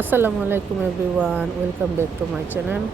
আসসালামু আলাইকুম everyone, welcome back to my channel.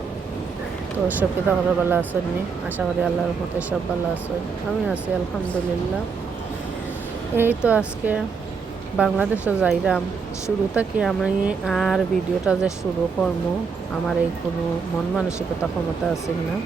তো সব কিতা কথা ভালো আছেন নি? আশা করি আল্লাহর মতে সব ভালো আছে আমি আছি আলহামদুলিল্লাহ। এই তো আজকে বাংলাদেশে যাইরাম। শুরু থেকে আমি আর ভিডিওটা যে শুরু করব আমার এই কোনো মন মানসিকতা ক্ষমতা আছে না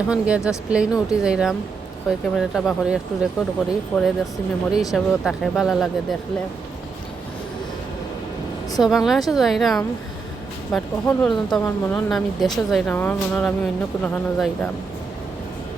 এখন গিয়ে জাস্ট প্লেনও উঠি যাইরাম। কই ক্যামেরাটা বাহরে একটু রেকর্ড করি, পরে দেখছি মেমোরি হিসাবেও তাকে ভালো লাগে দেখলে। সো বাংলাদেশে যাইরাম বাট কখন পর্যন্ত আমার মনের না আমি দেশে যাইরাম, আমার মনের আমি অন্য কোনোখানে যাইরাম।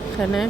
এখানে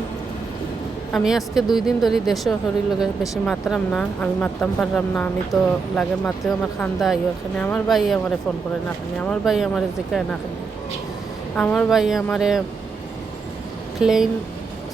আমি আজকে দুই দিন ধরে দেশে শরীর লগে বেশি মাত্রাম না, আমি মারতাম পারলাম না, আমি তো লাগে মাত্রেও আমার খান্দা আইও এখানে আমার ভাই আমারে ফোন করে না খানি আমার ভাই আমারে জিকায় না খানি আমার ভাই আমারে প্লেন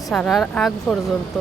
সারার আগ পর্যন্ত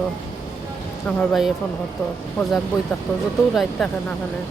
আমার ভাইয়ে ফোন করতো মজাক বই থাকতো যত রাইত থাকে না খানে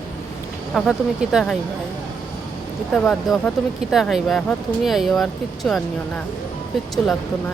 আফা তুমি কিতা খাইবা? কিতা বাদ দাও, আফা তুমি কিতা খাইবা? আফা তুমি আইও আর কিচ্ছু আনিও না, কিচ্ছু লাগতো না।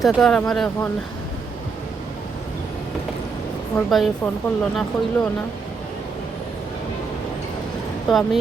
তা তো আর আমার এখন ওর ভাই ফোন করল না, কইলো না। তো আমি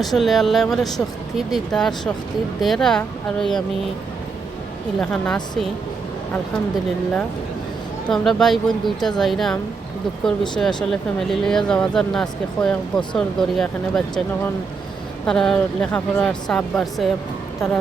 আসলে আল্লাহ আমার শক্তি দিতার শক্তি দেরা, আর ওই আমি ইলাখান আছি, আলহামদুলিল্লাহ। তো আমরা ভাই বোন দুইটা যাইরাম। দুঃখর বিষয় আসলে ফ্যামিলি লইয়া যাওয়া যান না। আজকে কয়েক বছর ধরে এখানে বাচ্চা যখন তারা লেখাপড়ার চাপ বাড়ছে। তারা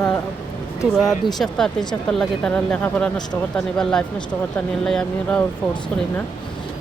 পুরা দুই সপ্তাহ, তিন সপ্তাহ লাগে তারা লেখাপড়া নষ্ট করতে নি বা লাইফ নষ্ট করতে নি লাই আমি ওরা ফোর্স করি না।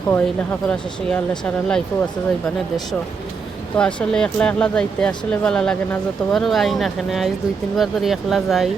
হয় লেখাপড়া শেষে গেলে সারা লাইফও আছে যাইবানে দেশও। তো আসলে একলা একলা যাইতে আসলে ভালো লাগে না। যতবারও আই না এখানে, আইজ দুই, তিনবার ধরে একলা যাই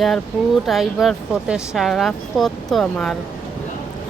এয়ারপোর্ট আইবার পথে সারা পথ তো আমার।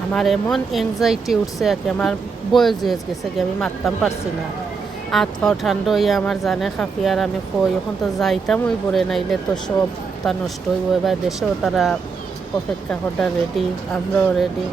আমার এমন এংজাইটি উঠছে কি আমার বয়স হয়ে গেছে কি আমি মারতাম পারছি না। আত খাও ঠান্ডা হইয়া আমার জানে খাফি আর আমি কই, এখন তো যাইতাম ওই বলে নাইলে তো সব তা নষ্ট হইব। এবার দেশেও তারা অপেক্ষা করার রেডি আমরাও রেডি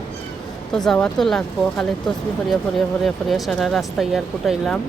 তো যাওয়া তো লাগবো, খালি তসবি ফরিয়া ফরিয়া ফরিয়া ফরিয়া সারা রাস্তা ইয়ার কুটাইলাম।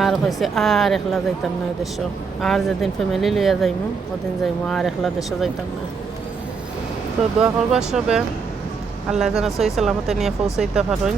আর হয়েছে আর একলা যাইতাম না দেশ আর যেদিন ফ্যামিলি লইয়া যাইমু, ওদিন যাইমু, আর একলা দেশে যাইতাম না। তো দোয়া করবার সবে। আল্লাহ যেন সই সালামতে নিয়ে পৌঁছাইতে পারেন।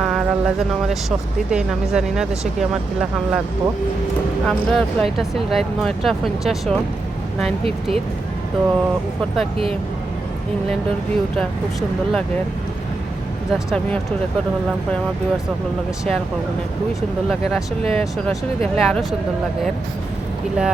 আর আল্লাহ যেন আমার শক্তি দেন, আমি জানি না দেশে কি আমার কিলা খান লাগবো। আমরা ফ্লাইট আছিল রাত নয়টা পঞ্চাশও নাইন ফিফটিত তো। উপর থাকি ইংল্যান্ডের ভিউটা খুব সুন্দর লাগে। জাস্ট আমি একটু রেকর্ড হলাম, পরে আমার ভিউয়ার সকলের লগে শেয়ার করব। না খুবই সুন্দর লাগে। আসলে সরাসরি দেখলে আরও সুন্দর লাগে। ইলা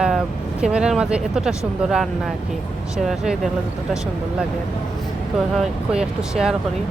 ক্যামেরার মাঝে এতটা সুন্দর আর না কি। সরাসরি দেখলে যতটা সুন্দর লাগে। কই একটু শেয়ার করি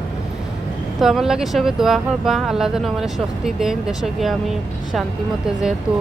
তো আমার লাগে সবে দোয়া করবা আল্লাহ যেন আমার শক্তি দেন দেশে গিয়ে আমি শান্তি মতে যেহেতু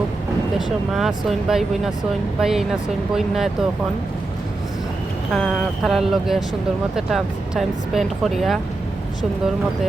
দেশ মা সইন বাই বইনা সইন বাই এইনা সইন বইন না এখন তারার লগে সুন্দর মতে টাইম স্পেন্ড করিয়া সুন্দর মতে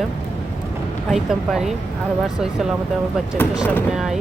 আইতাম পারি আর বার সই সালামতে আমার বাচ্চাদের সামনে আই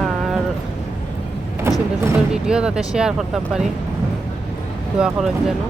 আর সুন্দর সুন্দর ভিডিও তাতে শেয়ার করতাম পারি দোয়া করেন যেন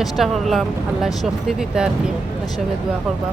চেষ্টা করলাম আল্লাহ শক্তি দিতে আর কি, এসবে দোয়া করবা।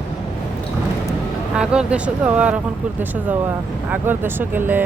আগর দেশে যাওয়া আর এখন কোন দেশে যাওয়া। আগর দেশে গেলে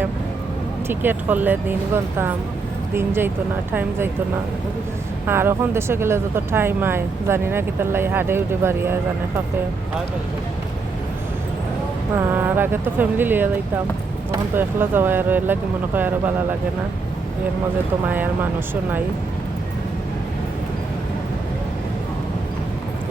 টিকিট করলে দিন গনতাম, দিন যাইতো না টাইম যাইতো না। আর এখন দেশে গেলে যত টাইম আয়, জানি না কি তার হাডে উঠে বাড়ি আয়, জানে ফাঁপে আর আগে তো ফ্যামিলি লিয়ে যাইতাম তখন তো একলা যাওয়া আর এর লাগে মনে হয় আরও ভালো লাগে না। এর মাঝে তো মায়ের মানুষও নাই।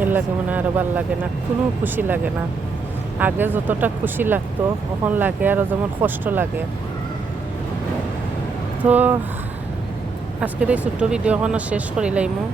এর লাগে মনে আরও ভালো লাগে না, কোনো খুশি লাগে না। আগে যতটা খুশি লাগতো এখন লাগে আরও যেমন কষ্ট লাগে। তো, আজকের এই ছোট্ট ভিডিওখানো শেষ করি লাইমু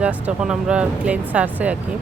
জাস্ট এখন আমরা প্লেন সারছে আর কি।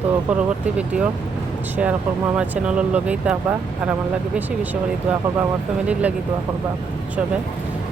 তো পরবর্তী ভিডিও শেয়ার করব আমার চ্যানেলের লগেই থাকবা। আর আমার লাগে বেশি বেশি করে দোয়া করবা, আমার ফ্যামিলির লাগি দোয়া করবা। সবে,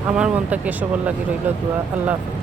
আমার মন থেকে সবার লাগি রইল দোয়া। আল্লাহ হাফিজ।